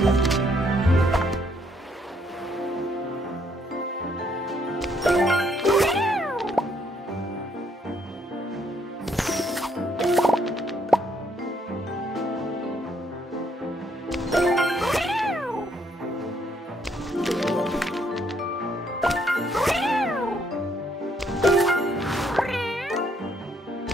you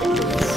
You